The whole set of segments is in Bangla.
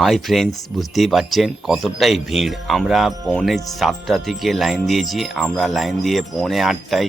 হাই ফ্রেন্ডস বুঝতেই পারছেন কতটাই ভিড়। আমরা পৌনে সাতটা থেকে লাইন দিয়েছি। আমরা লাইন দিয়ে পৌনে আটটায়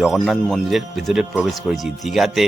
জগন্নাথ মন্দিরের ভিতরে প্রবেশ করেছি। দীঘাতে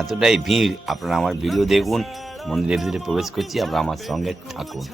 এতটাই ভিড়। আপনারা আমার ভিডিও দেখুন মন্দিরের ভিতরে প্রবেশ করছি। আপনারা আমার সঙ্গে থাকুন।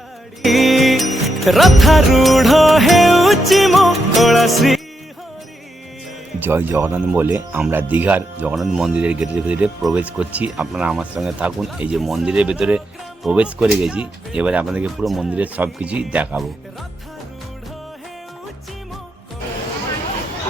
জয় জগন্নাথ বলে আমরা দীঘার জগন্নাথ মন্দিরের গেটের ভিতরে প্রবেশ করছি। আপনারা আমার সঙ্গে থাকুন। এই যে মন্দিরের ভিতরে প্রবেশ করে গেছি, এবারে আপনাদেরকে পুরো মন্দিরের সব কিছুই দেখাবো।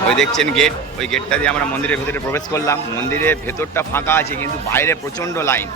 ওই দেখছেন গেট, ওই গেটটা দিয়ে আমরা মন্দিরের ভেতরে প্রবেশ করলাম। মন্দিরের ভেতরটা ফাঁকা আছে, কিন্তু বাইরে প্রচণ্ড লাইন।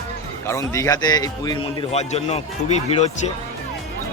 কারণ দীঘাতে এই পুরীর মন্দির হওয়ার জন্য খুবই ভিড় হচ্ছে।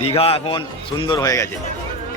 দীঘা এখন সুন্দর হয়ে গেছে।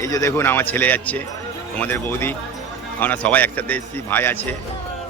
এই যে দেখুন, আমার ছেলে যাচ্ছে, তোমাদের বৌদি। আমরা সবাই একসাথে এসেছি, ভাই আছে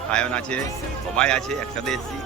সায়ন আছে, সবাই আছে, একসাথে এসেছি।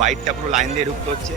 বাইকটা পুরো লাইন দিয়ে ঢুকতে হচ্ছে।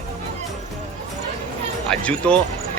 আর জুতো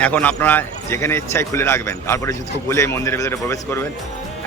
এখন আপনারা যেখানে ইচ্ছায় খুলে রাখবেন, তারপরে জুতো খুলে মন্দিরের ভেতরে প্রবেশ করবেন।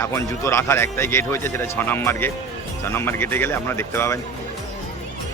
এখন জুতো রাখার একটাই গেট হয়েছে, সেটা ছ নম্বর গেট ছ নম্বর গেটে গেলে আপনারা দেখতে পাবেন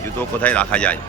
জুতো কোথায় রাখা যায়।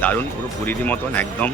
দারুণ পুরো পুরীর মতন একদম।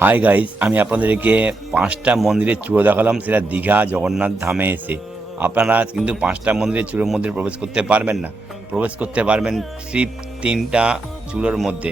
হাই। গাইজ আমি আপনাদেরকে পাঁচটা মন্দিরের চূড়ো দেখালাম, সেটা দীঘা, জগন্নাথ ধামে এসে। আপনারা কিন্তু পাঁচটা মন্দিরের চূড়োর মধ্যে প্রবেশ করতে পারবেন না। প্রবেশ করতে পারবেন শিব তিনটা চূড়োর মধ্যে।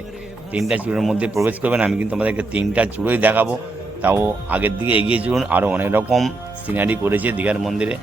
তিনটা চূড়োর মধ্যে প্রবেশ করবেন, আমি কিন্তু আমাদেরকে তিনটা চূড়োই দেখাবো। তাও আগের দিকে এগিয়ে চলুন আরও অনেক রকম সিনারি করেছে দীঘার মন্দিরে।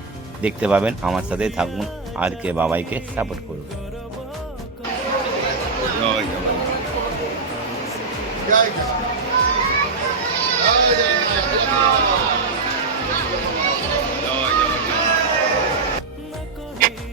দেখতে পাবেন। আমার সাথে থাকুন, আর কে বাবাইকে সাপোর্ট করুন।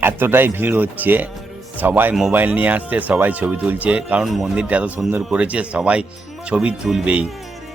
এতটাই ভিড় হচ্ছে, সবাই মোবাইল নিয়ে আসছে, সবাই ছবি তুলছে, কারণ মন্দিরটা এত সুন্দর করেছে, সবাই ছবি তুলবেই।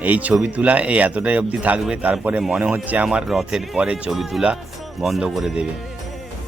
এই ছবি তোলা এই এতটাই অবধি থাকবে, তারপরে মনে হচ্ছে আমার রথের পরে ছবি তোলা বন্ধ করে দেবে।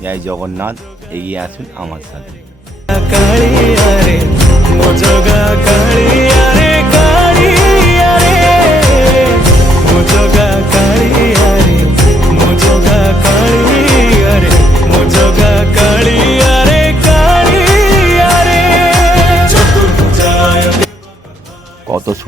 জয় জগন্নাথ এগিয়ে আসুন আমার সাথে।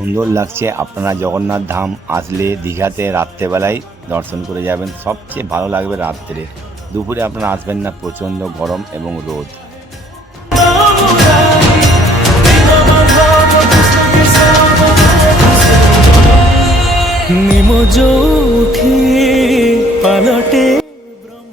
সুন্দর লাগছে। আপনারা জগন্নাথ ধাম আসলে দীঘাতে রাত্রেবেলায় দর্শন করে যাবেন। সবচেয়ে ভালো লাগবে রাত্রে। দুপুরে আপনারা আসবেন না, প্রচণ্ড গরম এবং রোদ।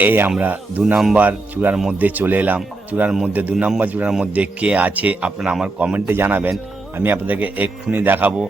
এই আমরা দু নাম্বার চূড়ার মধ্যে চলে এলাম। চূড়ার মধ্যে, দু নাম্বার চূড়ার মধ্যে কে আছে আপনারা আমার কমেন্টে জানাবেন। আমি আপনাদেরকে এক্ষুনি দেখাবো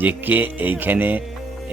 যে কে এইখানে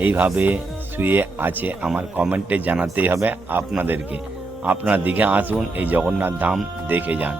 এইভাবে শুয়ে আছে। আমার কমেন্টে জানাতেই হবে আপনাদেরকে। আপনার দিকে আসুন, এই জগন্নাথ ধাম দেখে যান।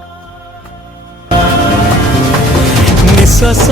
নিঃশ্বাস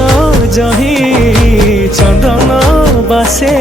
যহি চন্দন বাসে,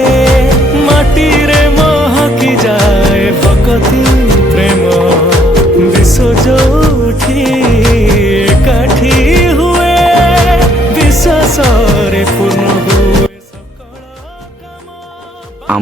মাটিরে মহকি যায় ভকতি।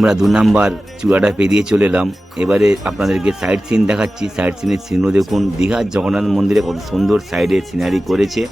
আমরা দু নাম্বার চূড়াটা পেরিয়ে চলে এলাম। এবারে আপনাদেরকে সাইড সিন দেখাচ্ছি। সাইড সিনের চিহ্ন দেখুন। দীঘার জগন্নাথ মন্দিরে কত সুন্দর সাইডে সিনারি করেছে।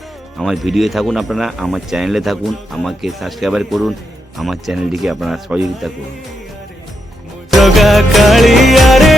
আমার ভিডিওয়ে থাকুন আপনারা, আমার চ্যানেলে থাকুন, আমাকে সাবস্ক্রাইবার করুন, আমার চ্যানেলটিকে আপনারা সহযোগিতা করুন। মজগা কালী, আরে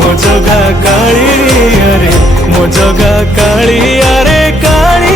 মজগা আরে মজগা কালী, আরে কালী।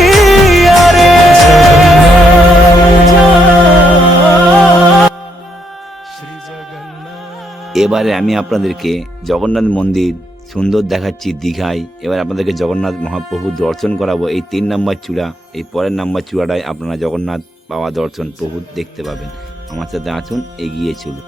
এবারে আমি আপনাদেরকে জগন্নাথ মন্দির সুন্দর দেখাচ্ছি দীঘায়। এবার আপনাদেরকে জগন্নাথ মহাপ্রভু দর্শন করাবো। এই তিন নম্বর চূড়া, এই পরের নম্বর চূড়াটায় আপনারা জগন্নাথ বাবা দর্শন প্রভু দেখতে পাবেন। আমার সাথে আসুন, এগিয়ে চলুন।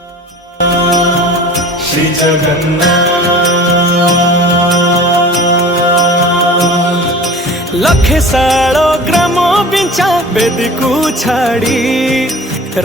লক্ষে সাড়ো গ্রাম বিঞ্চা বেদিকু ছাড়ি।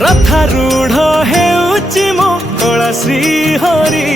রথারূঢ় হেউচি মো তোলা শ্রী হরি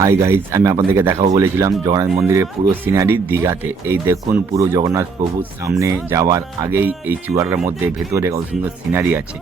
হাই গাইজ আমি আপনাদেরকে দেখাবো বলেছিলাম জগন্নাথ মন্দিরের পুরো সিনারি দীঘাতে। এই দেখুন পুরো জগন্নাথ প্রভুর সামনে যাওয়ার আগেই এই চূড়াটার মধ্যে ভেতরে কত সুন্দর সিনারি আছে।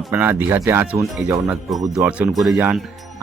আপনারা দীঘাতে আসুন এই জগন্নাথ প্রভুর দর্শন করে যান।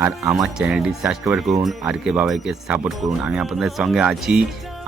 আর আমার চ্যানেলটি সাবস্ক্রাইব করুন, আর কে বাবাইকে সাপোর্ট করুন। আমি আপনাদের সঙ্গে আছি,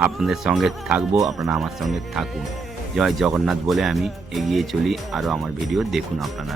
আপনাদের সঙ্গে থাকব, আপনারা আমার সঙ্গে থাকুন। জয় জগন্নাথ বলে আমি এগিয়ে চলি আরও আমার ভিডিও দেখুন আপনারা।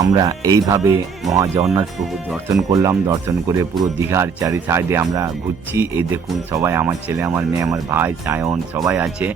আমরা এইভাবে মহা জগন্নাথ প্রভু দর্শন করলাম, দর্শন করে পুরো দীঘার চারি সাইডে আমরা ঘুরছি। এই দেখুন সবাই, আমার ছেলে, আমার মেয়ে, আমার ভাই, সায়ন, সবাই আছে।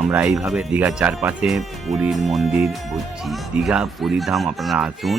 আমরা এইভাবে দীঘার চারপাশে পুরীর মন্দির ঘুরছি দীঘা, পুরীধাম, আপনারা আসুন,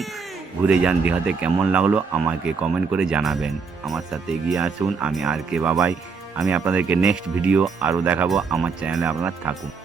ঘুরে যান, দীঘাতে কেমন লাগল আমাকে কমেন্ট করে জানাবেন। আমার সাথে এগিয়ে আসুন, আমি আর কে বাবাই। আমি আপনাদেরকে নেক্সট ভিডিও আরও দেখাবো, আমার চ্যানেলে আপনারা থাকুন।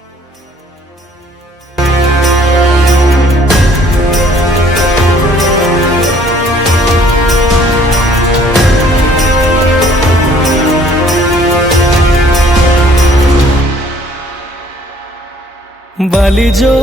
বালি जो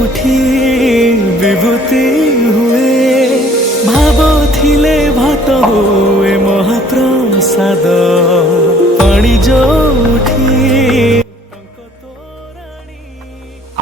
উঠি বিভূতি হুয়ে। ভাব থিলে ভাত হুয়ে মহাপ্রসাদ পানি जो উঠি।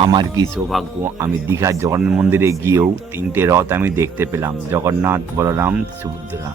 আমার কি সৌভাগ্য? আমি দীঘার জগন্নাথ মন্দিরে গিয়েও তিনটে রথ আমি দেখতে পেলাম জগন্নাথ বলরাম সুভদ্রা।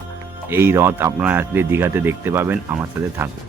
এই রথ আপনারা আসলে দীঘাতে দেখতে পাবেন আমার সাথে থাকুন।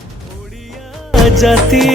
জাতি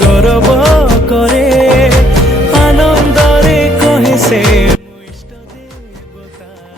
গর্ব করে।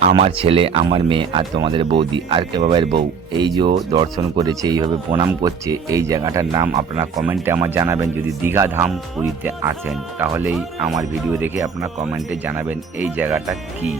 আমার ছেলে আমার মেয়ে আর তোমাদের বৌদি আর কে বাবার বউ। এই যে দর্শন করেছে এইভাবে প্রণাম করছে এই জায়গাটার নাম আপনারা কমেন্টে আমার জানাবেন। যদি দীঘা ধাম পুরীতে আসেন তাহলেই আমার ভিডিও দেখে আপনারা কমেন্টে জানাবেন এই জায়গাটা কি।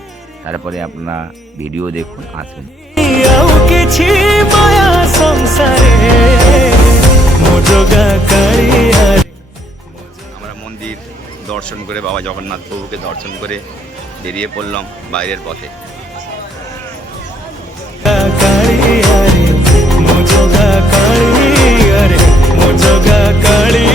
তারপরে আপনারা ভিডিও দেখুন আসুন। আমরা মন্দির দর্শন করে বাবা জগন্নাথ প্রভুকে দর্শন করে বেরিয়ে পড়লাম বাইরের পথে।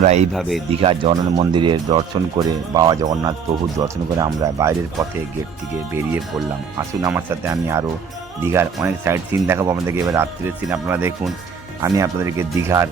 আমরা এইভাবে দীঘার জগন্নাথ মন্দিরের দর্শন করে, বাবা জগন্নাথ প্রভুর দর্শন করে আমরা বাইরের পথে গেট থেকে বেরিয়ে পড়লাম। আসুন আমার সাথে আমি আরও দীঘার অনেক সাইড সিন দেখাবো আপনাদেরকে। এবার রাত্রির সিন আপনারা দেখুন। আমি আপনাদেরকে দীঘার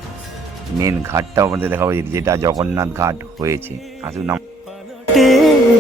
মেন ঘাটটাও আপনাদের দেখাবো, যেটা জগন্নাথ ঘাট হয়েছে। আসুন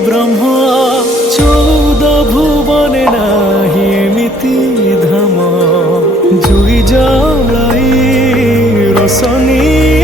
ব্রহ্মা ধাম। জুই জড়াই রসনী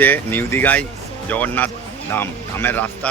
হচ্ছে নিউ দীঘায় জগন্নাথ ধাম, ধামের রাস্তা,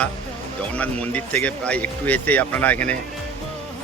জগন্নাথ মন্দির থেকে প্রায় একটু এসে আপনারা এখানে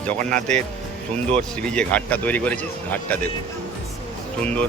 জগন্নাথের সুন্দর শ্রী যে ঘাটটা তৈরি করেছে ঘাটটা দেখুন। সুন্দর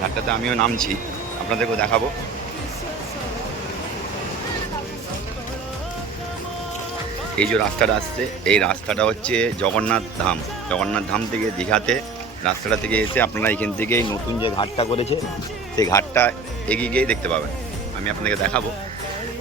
ঘাটটাতে আমিও নামছি, আপনাদেরকেও দেখাবো। এই যে রাস্তাটা আসছে, এই রাস্তাটা হচ্ছে জগন্নাথ ধাম। জগন্নাথ ধাম থেকে দীঘাতে রাস্তাটা থেকে এসে আপনারা এখান থেকে নতুন যে ঘাটটা করেছে সেই ঘাটটা এগিয়ে গিয়ে দেখতে পাবেন। আমি আপনাকে দেখাবো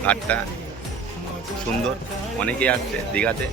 ঘাটটা সুন্দর। অনেকেই আসছে দীঘাতে।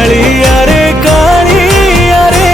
আরে আরে। আরে। আরে।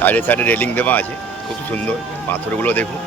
সাইডে সাইডে রেলিং দেওয়া আছে। খুব সুন্দর। পাথরগুলো দেখুন।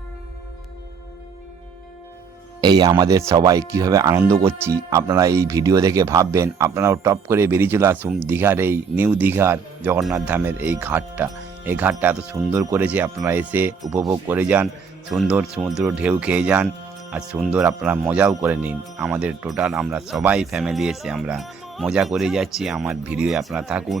এই আমাদের সবাই কীভাবে আনন্দ করছি, আপনারা এই ভিডিও দেখে ভাববেন, আপনারাও টপ করে বেরিয়ে চলে আসুন দীঘার এই নিউ দীঘার জগন্নাথ ধামের এই ঘাটটা। এই ঘাটটা এত সুন্দর করেছে, আপনারা এসে উপভোগ করে যান, সুন্দর সমুদ্র ঢেউ খেয়ে যান, আর সুন্দর আপনারা মজাও করে নিন। আমাদের টোটাল আমরা সবাই ফ্যামিলি এসে আমরা মজা করে যাচ্ছি, আমার ভিডিও আপনারা থাকুন।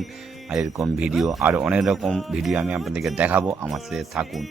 আর এরকম ভিডিও আর অনেক রকম ভিডিও আমি আপনাদেরকে দেখাবো আমার সাথে থাকুন।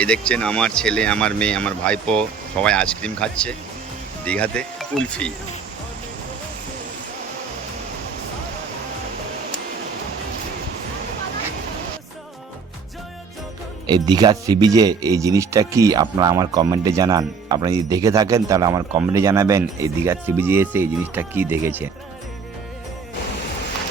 এই দেখছেন আমার ছেলে আমার মেয়ে আমার ভাইপো সবাই আইসক্রিম খাচ্ছে দীঘাতে। কুলফি। এই দীঘা সি বিচে এই জিনিসটা কি? আপনারা আমার কমেন্টে জানান। আপনারা যদি দেখে থাকেন তাহলে আমার কমেন্টে জানাবেন এই দীঘার সি বিচে এসে এই জিনিসটা কি দেখেছে।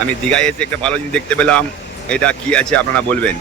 আমি দীঘায় এসে একটা ভালো জিনিস দেখতে পেলাম। এটা কি আছে আপনারা বলবেন?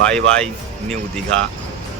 Bye bye new Digha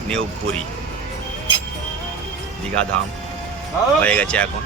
new Puri Digha Dham হয়ে গেছে এখন।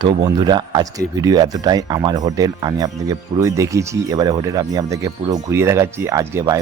তো বন্ধুরা আজকের ভিডিও এতটাই। আমার হোটেল আমি আপনাকে পুরোই দেখিয়েছি। এবারে হোটেল আমি আপনাকে পুরো ঘুরিয়ে দেখাচ্ছি। আজকে বাই